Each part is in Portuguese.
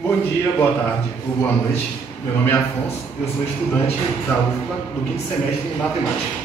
Bom dia, boa tarde ou boa noite. Meu nome é Afonso, eu sou estudante da UFPA do quinto semestre em matemática.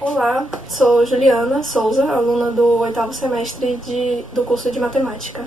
Olá, sou Juliana Souza, aluna do oitavo semestre de, do curso de matemática.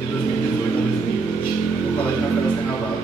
De 2018 a 2020, no Colégio Rafael Serralado,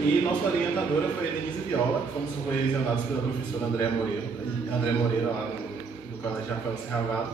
E nossa orientadora foi a Denise Viola, que fomos supervisionados pela professora Andréa Moreira, André Moreira lá no, no Colégio Rafael Serralado.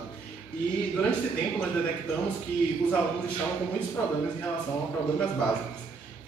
E durante esse tempo nós detectamos que os alunos estavam com muitos problemas em relação a problemas básicos.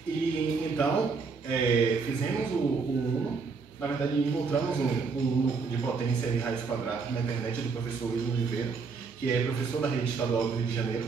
E então é, fizemos o, o na verdade encontramos um, um de potência e raiz quadrada na internet do professor Wilson Oliveira, que é professor da rede estadual do Rio de Janeiro.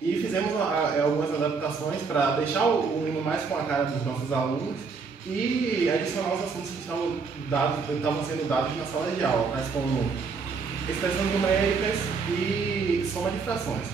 E fizemos a, algumas adaptações para deixar o, UNO mais com a cara dos nossos alunos e adicionar os assuntos que estavam, dados, estavam sendo dados na sala de aula, tais como expressões numéricas e soma de frações.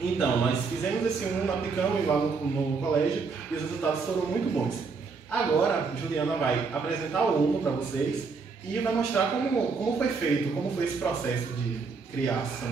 Então, nós fizemos esse um, aplicamos lá no, no colégio e os resultados foram muito bons. Agora, Juliana vai apresentar o Uno para vocês e vai mostrar como, como foi feito, como foi esse processo de criação.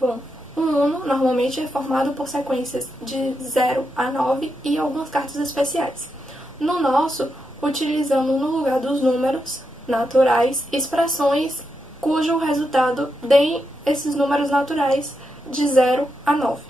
Bom, um Uno normalmente é formado por sequências de 0 a 9 e algumas cartas especiais. No nosso, utilizando no lugar dos números naturais expressões cujo resultado deem esses números naturais de 0 a 9.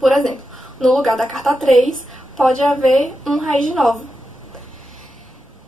Por exemplo, no lugar da carta 3, pode haver um raiz de 9.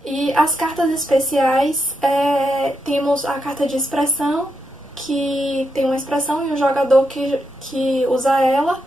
E as cartas especiais, é, temos a carta de expressão, que tem uma expressão e o jogador que, que usa ela,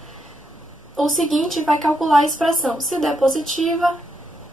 o seguinte vai calcular a expressão. Se der positiva,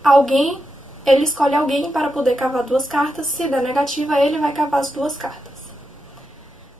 alguém ele escolhe alguém para poder cavar duas cartas. Se der negativa, ele vai cavar as duas cartas.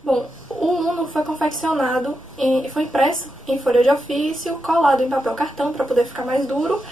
Bom, o Uno foi confeccionado e foi impresso em folha de ofício, colado em papel cartão para poder ficar mais duro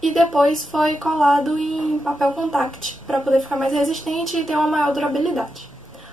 e depois foi colado em papel contact para poder ficar mais resistente e ter uma maior durabilidade.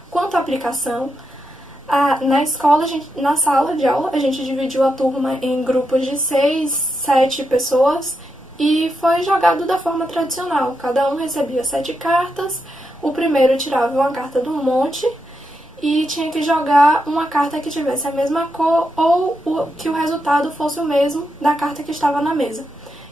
Quanto à aplicação, a, na escola, gente, na sala de aula, a gente dividiu a turma em grupos de 6, 7 pessoas e foi jogado da forma tradicional. Cada um recebia sete cartas, o primeiro tirava uma carta do monte e tinha que jogar uma carta que tivesse a mesma cor ou que o resultado fosse o mesmo da carta que estava na mesa.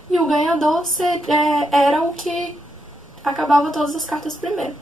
E o ganhador é, era o que acabava todas as cartas primeiro.